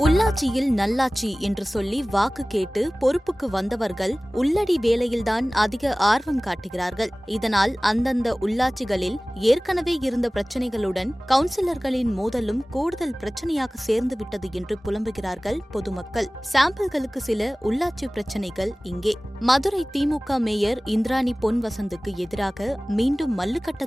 உள்ளாட்சியில் நல்லாட்சி என்று சொல்லி வாக்கு கேட்டு பொறுப்புக்கு வந்தவர்கள் உள்ளடி வேலையில்தான் அதிக ஆர்வம் காட்டுகிறார்கள். இதனால் அந்தந்த உள்ளாட்சிகளில் ஏற்கனவே இருந்த பிரச்சினைகளுடன் கவுன்சிலர்களின் மோதலும் கூடுதல் பிரச்சனையாக சேர்ந்துவிட்டது என்று புலம்புகிறார்கள் பொதுமக்கள். சாம்பிள்களுக்கு சில உள்ளாட்சி பிரச்சினைகள் இங்கே. மதுரை திமுக மேயர் இந்திராணி பொன் வசந்துக்கு எதிராக மீண்டும் மல்லுக்கட்ட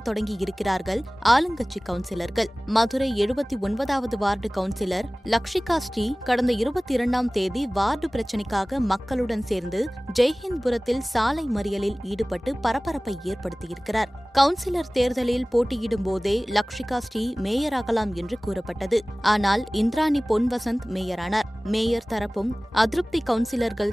தொடங்கி இருக்கிறார்கள் ஆளுங்கட்சி கவுன்சிலர்கள். மதுரை எழுபத்தி ஒன்பதாவது வார்டு கவுன்சிலர் லக்ஷிகா ஸ்ரீ கடந்த இருபத்தி இரண்டாம் தேதி வார்டு பிரச்சினைக்காக மக்களுடன் சேர்ந்து ஜெய்ஹிந்த்புரத்தில் சாலை மறியலில் ஈடுபட்டு பரபரப்பை ஏற்படுத்தியிருக்கிறார். கவுன்சிலர் தேர்தலில் போட்டியிடும் போதே லக்ஷிகா ஸ்ரீ மேயராகலாம் என்று கூறப்பட்டது. ஆனால் இந்திராணி பொன் வசந்த் மேயரானார். மேயர் தரப்பும் அதிருப்தி கவுன்சிலர்கள்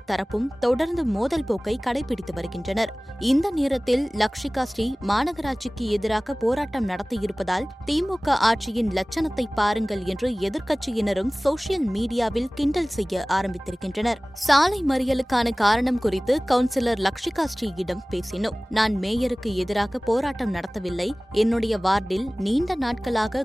தரப்பும் தொடர்ந்து மோதல் போக்கை கடைபிடித்து வருகின்றனர். இந்த நேரத்தில் லக்ஷிகா ஸ்ரீ மாநகராட்சிக்கு எதிராக போராட்டம் நடத்தியிருப்பதால் திமுக ஆட்சியின் லட்சணத்தை பாருங்கள் என்று எதிர்க்கட்சியினரும் சோசியல் மீடியாவில் கிண்டல் செய்ய ஆரம்பித்திருக்கின்றனர். சாலை மறியலுக்கான காரணம் குறித்து கவுன்சிலர் லக்ஷிகா ஸ்ரீயிடம் பேசினோம். நான் மேயருக்கு எதிராக போராட்டம் போராட்டம் நடத்தவில்லை. என்னுடைய வார்டில் நீண்ட நாட்களாக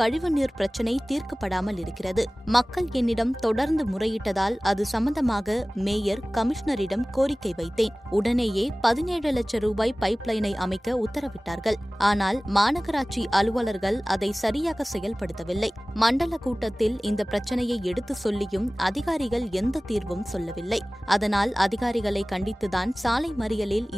கழிவுநீர் பிரச்சினை தீர்க்கப்படாமல் இருக்கிறது. மக்கள் என்னிடம் தொடர்ந்து முறையிட்டதால் அது சம்பந்தமாக மேயர் கமிஷனரிடம் கோரிக்கை வைத்தேன். உடனேயே பதினேழு லட்சம் ரூபாய் பைப்லைனை அமைக்க உத்தரவிட்டார்கள். ஆனால் மாநகராட்சி அலுவலர்கள் அதை சரியாக செயல்படுத்தவில்லை. மண்டல கூட்டத்தில் இந்த பிரச்சனையை எடுத்து சொல்லியும் அதிகாரிகள் எந்த தீர்வும் சொல்லவில்லை. அதனால் அதிகாரிகளை கண்டித்துதான் சாலை மறியலில்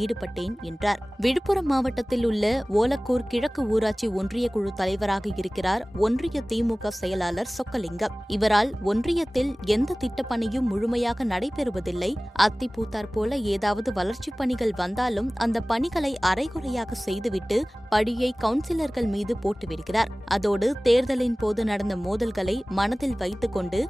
ஈடுபட்டேன் என்றார். விழுப்புரம் மாவட்டத்தில் உள்ள ஓலக்கூர் கிழக்கு ஊராட்சி ஒன்றிய குழு தலைவராக இருக்கிறார் ஒன்றிய திமுக செயலாளர் சொக்கலிங்கம். இவரால் ஒன்றியத்தில் எந்த திட்டப்பணியும் முழுமையாக நடைபெறுவதில்லை. அத்தி பூத்தார் போல ஏதாவது வளர்ச்சிப் பணிகள் வந்தாலும் அந்த பணிகளை அரைகுறையாக செய்துவிட்டு படியை கவுன்சிலர்கள் மீது போட்டுவிடுகிறார். அதோடு தேர்தலின் போது நடந்த மோதல்களை மனதில் வைத்துக் கொண்டு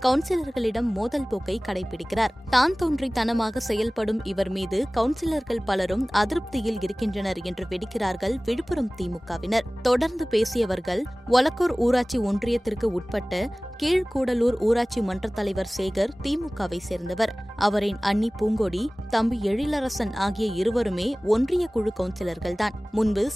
கவுன்சிலர்களிடம் மோதல் போக்கை கடைபிடிக்கிறார் தான் தோன்றித்தனமாக செயல்படும் இவர் மீது கவுன்சிலர்கள் பலரும் அதிருப்தியில் இருக்கின்றனர் என்று வெடிக்கிறார்கள் விழுப்புரம் திமுகவினர். தொடர்ந்து பேசியவர்கள் ஒலக்கூர் ஊராட்சி ஒன்றியத்திற்கு உட்பட்ட கீழ்கூடலூர் ஊராட்சி மன்ற தலைவர் சேகர் திமுகவை சேர்ந்தவர். அவரின் அன்னி பூங்கொடி தம்பி எழிலரசன் ஆகிய இருவருமே ஒன்றிய குழு கவுன்சிலர்கள்தான் முன்பு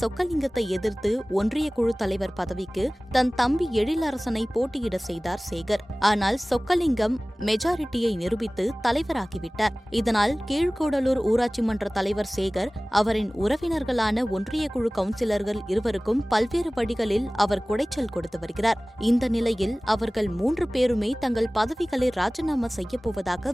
சொக்கலிங்கத்தை எதிர்த்து ஒன்றிய குழு தலைவர் பதவிக்கு தன் தம்பி எழிலரசனை போட்டியிட செய்தார் சேகர். ஆனால் சொக்கலிங்கம் மெஜாரிட்டியை நிரூபித்து தலைவராகிவிட்டார். இதனால் கீழ்கூடலூர் ஊராட்சி மன்ற தலைவர் சேகர் அவரின் உறவினர்களான ஒன்றிய குழு கவுன்சிலர்கள் இருவருக்கும் பல்வேறு வழிகளில் அவர் குடைச்சல் கொடுத்து வருகிறார். இந்த நிலையில் அவர்கள் மூன்று பேருமே தங்கள் பதவிகளை ராஜினாமா செய்யப்போவதாக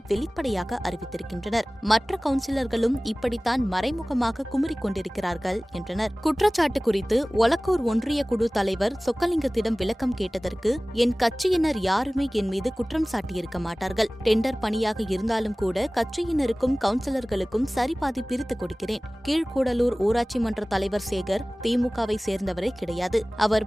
வெளிப்படையாக அறிவித்திருக்கின்றனர். மற்ற கவுன்சிலர்களும் இப்படித்தான் மறைமுகமாக குமுறிக் கொண்டிருக்கிறார்கள் என்றனர். குற்றச்சாட்டு குறித்து ஒலக்கூர் ஒன்றிய குழு தலைவர் சொக்கலிங்கத்திடம் விளக்கம் கேட்டதற்கு என் கட்சியினர் யாருமே என் மீது குற்றம் சாட்டியிருக்க மாட்டார்கள். டெண்டர் பணியாக இருந்தாலும் கூட கட்சியினருக்கும் கவுன்சிலர்களுக்கும் சரிபாதி பிரித்துக் கொடுக்கிறேன். கீழ்கூடலூர் ஊராட்சி மன்ற தலைவர் சேகர் திமுகவை சேர்ந்தவரே கிடையாது. அவர்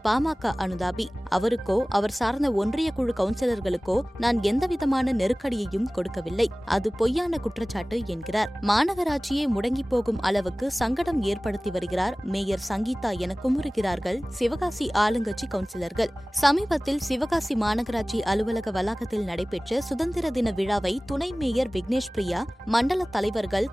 பாமக அனுதாபி. அவருக்கோ அவர் சார்ந்த ஒன்றிய குழு கவுன்சிலர்களுக்கோ நான் எந்தவிதமான நெருக்கடியையும் கொடுக்கவில்லை. அது பொய்யான குற்றச்சாட்டு என்கிறார். மாநகராட்சியே முடங்கி போகும் அளவுக்கு சங்கடம் ஏற்படுத்தி வருகிறார். மேயர் சங்கீதா என குமுறுகிறார்கள் சிவகாசி ஆளுங்கட்சி கவுன்சிலர்கள். சமீபத்தில் சிவகாசி மாநகராட்சி அலுவலக வளாகத்தில் நடைபெற்ற சுதந்திர தின விழாவை துணை மேயர் விக்னேஷ் பிரியா மண்டல தலைவர்கள்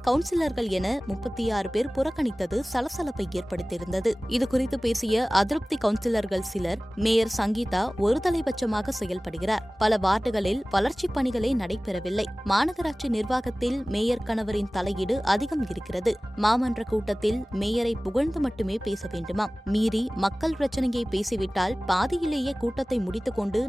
கவுன்சிலர்கள் என முப்பத்தி ஆறு பேர் புறக்கணித்தது சலசலப்பை ஏற்படுத்தியிருந்தது. இதுகுறித்து பேசிய அதிருப்தி கவுன்சிலர்கள் சிலர் மேயர் சங்கீதா ஒருதலைபட்சமாக செயல்படுகிறார். பல வார்டுகளில் வளர்ச்சிப் பணிகளே நடைபெறவில்லை. மாநகராட்சி நிர்வாகத்தில் மேயர் கணவரின் தலையீடு அதிகம் இருக்கிறது. மாமன்ற கூட்டத்தில் மேயரை புகழ்ந்து மட்டுமே பேச வேண்டுமாம் மீறி மக்கள் பிரச்சனையை பேசிவிட்டால் பாதியிலேயே கூட்டத்தை முடித்துக் கொண்டு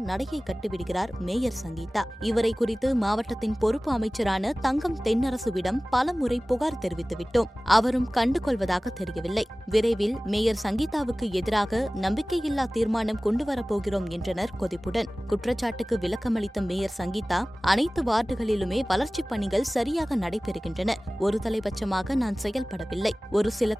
நடையை கட்டிவிடுகிறார் மேயர் சங்கீதா. இவரை குறித்து மாவட்டத்தின் பொறுப்பு அமைச்சரான தங்கம் தென்னரசுவிடம் பல முறை புகார் தெரிவித்துவிட்டோம். அவரும் கண்டுகொள்வதாக தெரியவில்லை. விரைவில் மேயர் சங்கீதாவுக்கு எதிராக நம்பிக்கையில்லா தீர்மானம் கொண்டுவரப்போகிறோம் என்றனர் கொதிப்புடன். குற்றச்சாட்டுக்கு விளக்கமளித்த மேயர் சங்கீதா அனைத்து வார்டுகளிலுமே வளர்ச்சிப் பணிகள் சரியாக நடைபெறுகின்றன. ஒரு தலைபட்சமாக நான் செயல்படவில்லை. ஒரு சில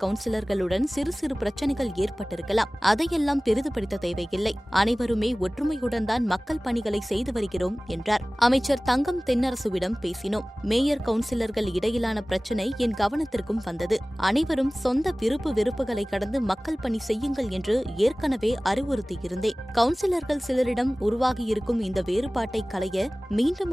கவுன்சிலர்களுடன் சிறு சிறு பிரச்சனைகள் ஏற்பட்டிருக்கலாம். அதையெல்லாம் பெரிதுபடுத்த தேவையில்லை. அனைவருமே ஒற்றுமையுடன் தான் மக்கள் பணிகளை செய்து வருகிறோம் என்றார். அமைச்சர் தங்கம் தென்னரசுவிடம் பேசினோம். மேயர் கவுன்சிலர்கள் இடையிலான பிரச்சினை என் கவனத்திற்கும் வந்தது. அனைவரும் சொந்த விருப்பு வெறுப்புகளை கடந்து மக்கள் பணி செய்யுங்கள் என்று ஏற்கனவே அறிவுறுத்தியிருந்தேன். கவுன்சிலர்கள் சிலரிடம் உருவாகி இருக்கும் இந்த வேறுபாட்டை களைய மீண்டும்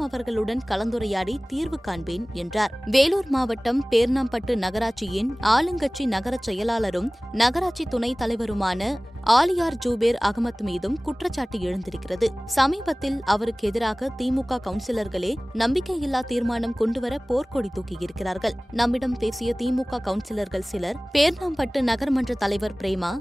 அவர்களுடன் கலந்துரையாடி தீர்வு காண்பேன் என்றார். வேலூர் மாவட்டம் பேர்ணாம்பட்டு நகராட்சியின் ஆளுங்கட்சி நகர செயலாளரும் நகராட்சி துணைத் தலைவருமான ஆலியார் ஜூபேர் அகமத் மீதும் குற்றச்சாட்டு எழுந்திருக்கிறது. சமீபத்தில் அவருக்கு எதிராக திமுக கவுன்சிலர்களே நம்பிக்கையில்லா தீர்மானம் கொண்டுவர போர்க்கொடி தூக்கியிருக்கிறார்கள். நம்மிடம் பேசிய திமுக கவுன்சிலர்கள் சிலர் பேர்ணாம்பட்டு நகர்மன்ற தலைவர் பிரேமா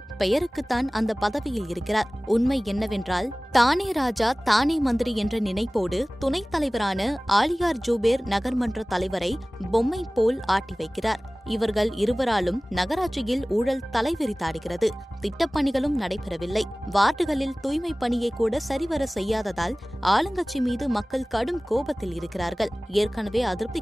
பெயருக்குத்தான் அந்த பதவியில் இருக்கிறார். உண்மை என்னவென்றால் தானே ராஜா தானே மந்திரி என்ற நினைப்போடு துணைத் தலைவரான ஆலியார் ஜூபேர் நகர்மன்ற தலைவரை பொம்மை போல் ஆட்டி வைக்கிறார். இவர்கள் இருவராலும் நகராட்சியில் ஊழல் தலைவிரித்தாடுகிறது. திட்டப்பணிகளும் நடைபெறவில்லை. வார்டுகளில் தூய்மை பணியை கூட சரிவர செய்யாததால் ஆளுங்கட்சி மீது மக்கள் கடும் கோபத்தில் இருக்கிறார்கள். ஏற்கனவே அதிருப்தி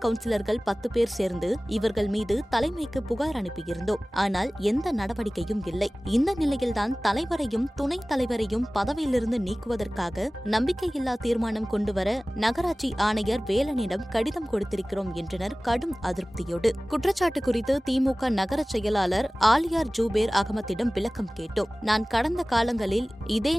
கவுன்சிலர்கள் பத்து பேர் சேர்ந்து இவர்கள் மீது தலைமைக்கு புகார் அனுப்பியிருந்தோம். ஆனால் எந்த நடவடிக்கையும் இல்லை. இந்த நிலையில்தான் தலைவரையும் துணைத் தலைவரையும் பதவியிலிருந்து நீக்குவதற்காக நம்பிக்கையில்லா தீர்மானம் கொண்டுவர நகராட்சி ஆணையர் வேலனிடம் கடிதம் கொடுத்திருக்கிறோம் என்றனர் கடும் அதிருப்தியோடு. குற்றச்சாட்டு குறித்து திமுக நகர செயலாளர் ஆலியார் ஜூபேர் அகமத்திடம் விளக்கம் கேட்டோம். நான் கடந்த காலங்களில் இதே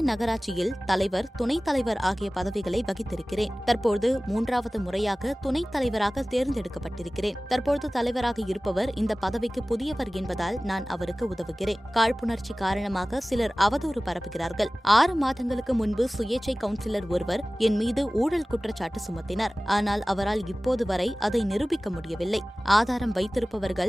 நகராட்சியில் தலைவர் துணைத் தலைவர் ஆகிய பதவிகளை வகித்திருக்கிறேன். தற்போது மூன்றாவது முறையாக துணைத் தலைவராக தேர்ந்தெடுக்கப்பட்டிருக்கிறேன். தற்போது தலைவராக இருப்பவர் இந்த பதவிக்கு புதியவர் என்பதால் நான் அவருக்கு உதவுகிறேன். காழ்ப்புணர்ச்சி காரணமாக சிலர் அவதூறு பரப்புகிறார்கள். ஆறு மாதங்களுக்கு முன்பு சுயேட்சை கவுன்சிலர் ஒருவர் என் மீது ஊழல் குற்றச்சாட்டு சுமத்தினார். ஆனால் அவரால் இப்போது வரை அதை நிரூபிக்க முடியவில்லை. ஆதாரம் வைத்திருப்பவர்கள்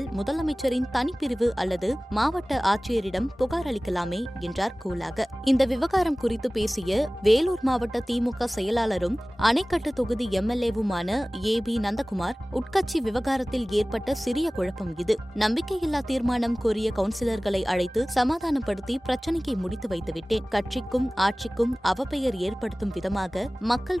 முதலமைச்சரின் தனிப்பிரிவு அல்லது மாவட்ட ஆட்சியரிடம் புகார் அளிக்கலாமே என்றார் கூலாக. இந்த விவகாரம் குறித்து பேசிய வேலூர் மாவட்ட திமுக செயலாளரும் அணைக்கட்டு தொகுதி எம்எல்ஏவுமான ஏ பி நந்தகுமார் உட்கட்சி விவகாரத்தில் ஏற்பட்ட சிறிய குழப்பம் இது. நம்பிக்கையில்லா தீர்மானம் கோரிய கவுன்சிலர்களை அழைத்து சமாதானப்படுத்தி பிரச்சினையை முடித்து வைத்துவிட்டேன். கட்சிக்கும் ஆட்சிக்கும் அவப்பெயர் ஏற்படுத்தும் விதமாக மக்கள்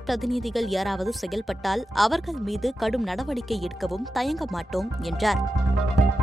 பிரதிநிதிகள் யாராவது செயல்பட்டால் அவர்கள் மீது கடும் நடவடிக்கை எடுக்கவும் தயங்க மாட்டோம் என்றார். you